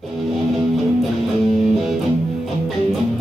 Thank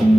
you.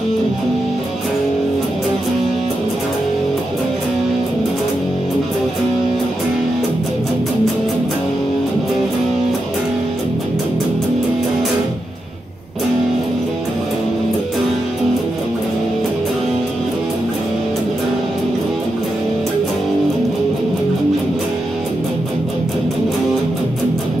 Música